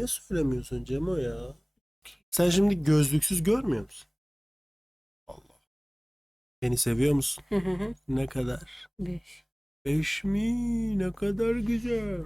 Niye söylemiyorsun Cemo ya? Sen şimdi gözlüksüz görmüyor musun? Allah. Beni seviyor musun? Hı hı hı. Ne kadar? Beş. Beş mi? Ne kadar güzel.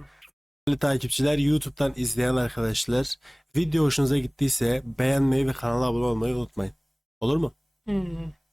Değerli takipçiler, YouTube'dan izleyen arkadaşlar, video hoşunuza gittiyse beğenmeyi ve kanala abone olmayı unutmayın. Olur mu? Hı.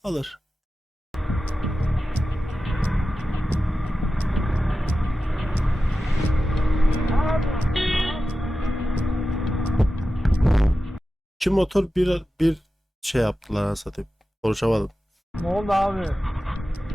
Olur. İki motor bir bir şey yaptılar anasını satayım. Konuşamadım. Ne oldu abi?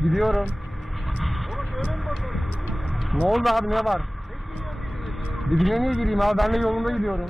Gidiyorum. Ne oldu abi ne var? Dibine niye gireyim abi ben de yolunda gidiyorum.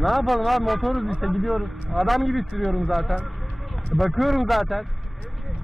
Ne yapalım abi motoruz işte gidiyoruz. Adam gibi sürüyorum zaten. Bakıyorum zaten.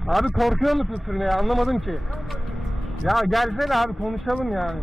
Abi korkuyor musun sürmeye anlamadım ki. Ya gelsene abi konuşalım yani.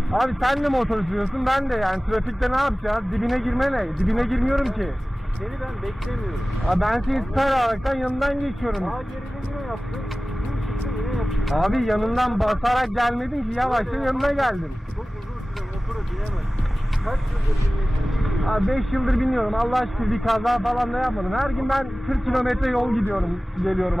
Abi sen de motor sürüyorsun ben de yani trafikte ne yapacağız? Dibine girme ne? Dibine girmiyorum ki. Seni ben beklemiyorum. Abi ben seni tutar alaraktan yanından geçiyorum. Daha geride yine yaptın. Bu çıktı yine yaptın. Abi yanından basarak gelmedin ki yavaşça yanına geldim. Çok uzun süre motora binemezsin. Kaç yıldır binmesin Abi 5 yıldır biniyorum. Allah aşkına bir kaza falan da yapmadım. Her gün ben 40 kilometre yol gidiyorum, geliyorum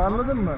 anladın mı?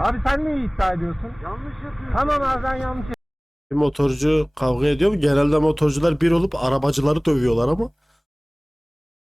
Abi sen neyi iddia ediyorsun? Yanlış yapıyorsun. Tamam abi ben yanlış Bir motorcu kavga ediyor? Genelde motorcular bir olup arabacıları dövüyorlar ama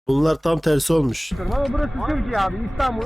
bunlar tam tersi olmuş. ama burası Türkiye abi İstanbul.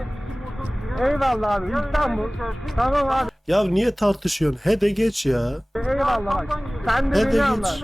Eyvallah abi İstanbul. Tamam abi Ya niye tartışıyorsun? He de geç ya. eyvallah bak. Sen de Hadi beni geç. anla.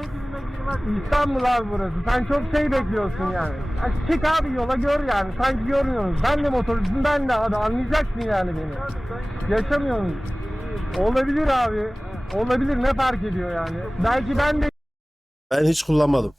İstanbul abi burası. Sen çok şey bekliyorsun yani. Ya çık abi yola gör yani. Sanki görmüyorsun. Ben de motorcusun ben de abi anlayacaksın yani beni. Yaşamıyorsun. Olabilir abi. Olabilir ne fark ediyor yani. Belki ben de Ben hiç kullanmadım.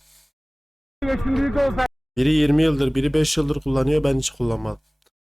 yaşım büyük olsaydı Biri 20 yıldır, biri 5 yıldır kullanıyor. Ben hiç kullanmadım.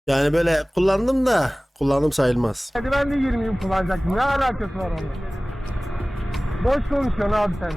Yani böyle kullandım da kullandım sayılmaz. ben de 20 yıl kullanacaktım. Ne alakası var onunla? Boş konuşuyorsun abi sen.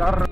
Yar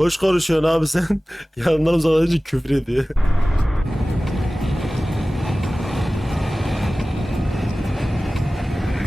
Hoş konuşuyorsun abi sen. Yanından uzaklaşınca küfür ediyor.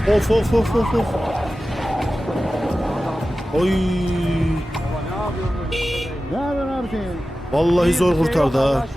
Of of of of of. Oy. Ne yapıyorsun abi sen? Vallahi zor kurtardı ha.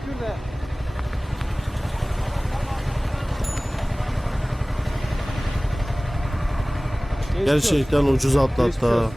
Gerçekten ucuz atlattı ha.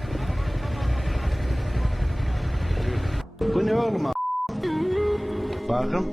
Bu ne oğlum a- Bakın.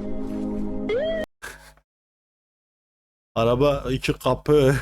Araba iki kapı,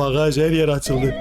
bagaj her yer açıldı.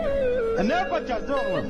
E ne yapacağız oğlum?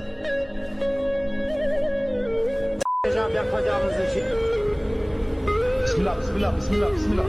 Yapacağımız işi. Bismillah, bismillah, bismillah, bismillah.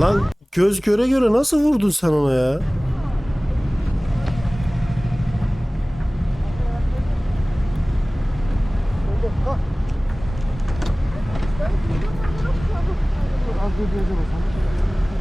Lan göz göre göre nasıl vurdun sen ona ya?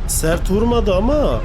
Sert vurmadı ama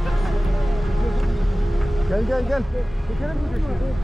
Gel gel gel. Tekerim mi düşüyor?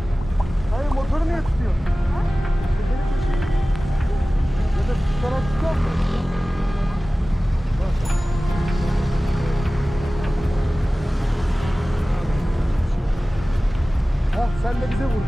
Hayır motoru niye tutuyor? Ya da tutarak tutar mı? Ha sen de bize vur.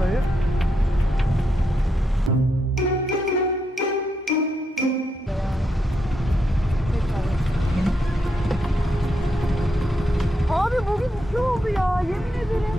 İki oldu ya yemin ederim.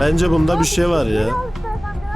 bence bunda bir şey var ya.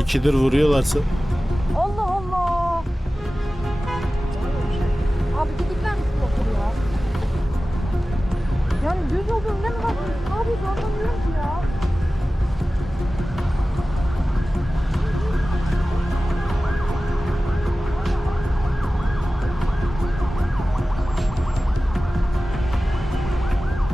İkidir vuruyorlarsa.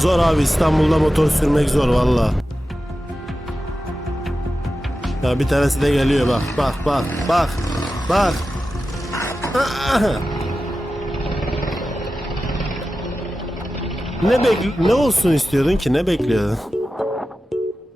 Zor abi İstanbul'da motor sürmek zor valla. Ya bir tanesi de geliyor bak bak bak bak bak. Ne bek ne olsun istiyordun ki? Ne bekliyordun?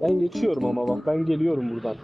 Ben geçiyorum ama bak ben geliyorum buradan.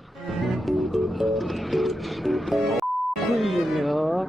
Koyayım ya.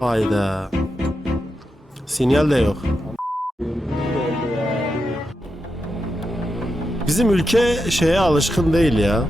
Hayda. Sinyal de yok. Bizim ülke şeye alışkın değil ya.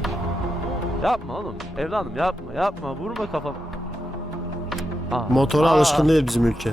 Yapma oğlum. Evladım yapma yapma. Vurma kafam. Aa, Motora aa. alışkın değil bizim ülke.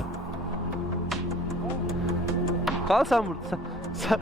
Kal sen burada. Sen, sen...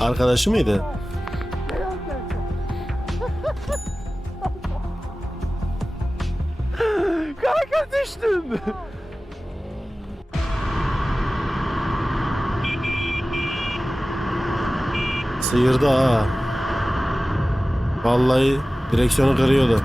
Arkadaşı mıydı? Düştüm. Sıyırdı ha. Vallahi direksiyonu kırıyordu.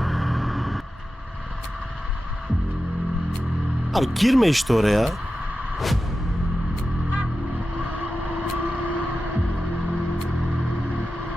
Abi girme işte oraya.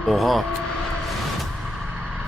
Oha.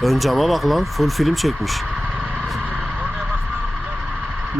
Ön cama bak lan full film çekmiş.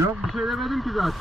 Yok bir şey demedim ki zaten.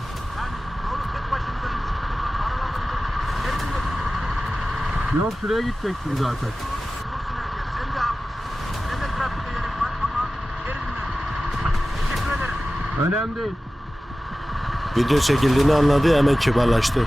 Yok şuraya zaten. De trafikte yerin var ama geri dinle. Teşekkür ederim. Önemli değil. Video çekildiğini anladı hemen kibarlaştı.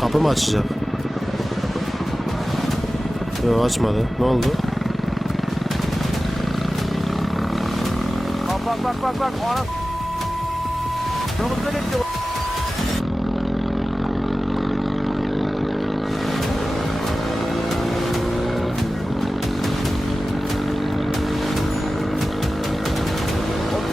Kapı mı açacak? Yok açmadı. Ne oldu? Bak bak bak bak ana... Geçti.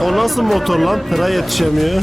O, o nasıl motor lan? Tıra yetişemiyor.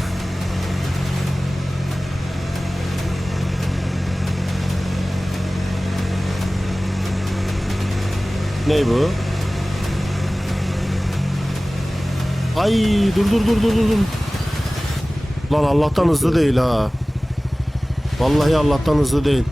Ne bu? Ay dur dur dur dur dur. Lan Allah'tan hızlı değil ha. Vallahi Allah'tan hızlı değil.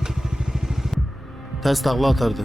Ters takla atardı.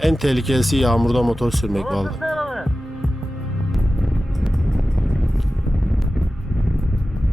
En tehlikelisi yağmurda motor sürmek vallahi.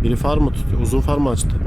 Biri far mı tutuyor? Uzun far mı açtı?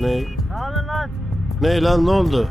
Ne? Ne lan? Ne lan ne oldu?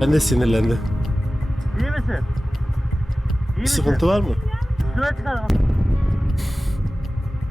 Ben de sinirlendim. İyi misin? İyi Bir sıkıntı var mı? Şuna çıkalım.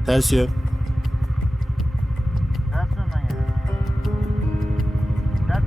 Ters yön. Ne yaptın lan ya? Sen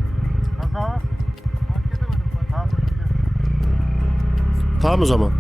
nasıl hava? Fark edemedim. Tamam. Tamam o zaman.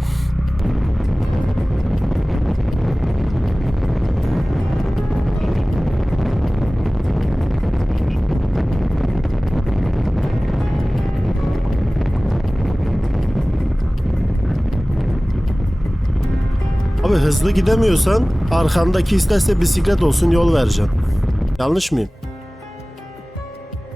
Abi hızlı gidemiyorsan arkandaki isterse bisiklet olsun yol vereceğim. Yanlış mıyım?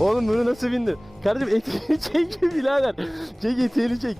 Oğlum bunu nasıl bindi? Kardeşim eteğini çek birader. Çek eteğini çek.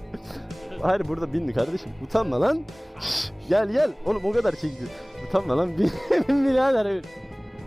Hayır burada bindi kardeşim. Utanma lan. Şş, gel gel. Oğlum o kadar çekti. Utanma lan. Bin birader.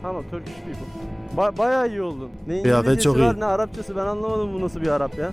Tamam Turkish people. Ba- bayağı iyi oldun. Ne İngilizcesi çok var iyi. ne Arapçası ben anlamadım bu nasıl bir Arap ya.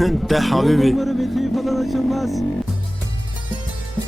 De Habibi. Umarım eteği falan açılmaz.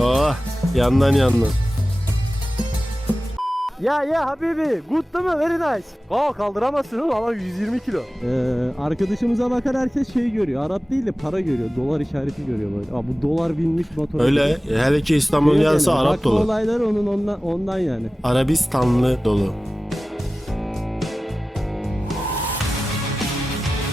Oh, yandan yandan. Ya ya Habibi. Good değil mi? Very nice. Aa kaldıramazsın oğlum ama 120 kilo. Ee, arkadaşımıza bakar herkes şey görüyor. Arap değil de para görüyor. Dolar işareti görüyor böyle. Aa, bu dolar binmiş motor. Öyle hele ki Diyor yarısı yani, Arap bakma dolu. olaylar onun ondan, ondan yani. Arabistanlı dolu.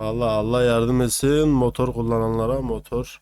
Allah Allah yardım etsin motor kullananlara motor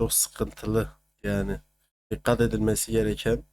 çok sıkıntılı yani dikkat edilmesi gereken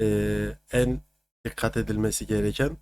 eee, en dikkat edilmesi gereken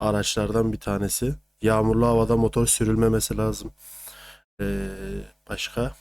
araçlardan bir tanesi. Yağmurlu havada motor sürülmemesi lazım. Eee, başka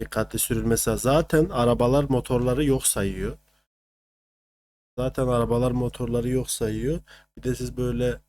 dikkatli sürülmesi. Zaten arabalar motorları yok sayıyor. Zaten arabalar motorları yok sayıyor. Bir de siz böyle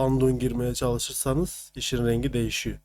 dandun girmeye çalışırsanız işin rengi değişiyor.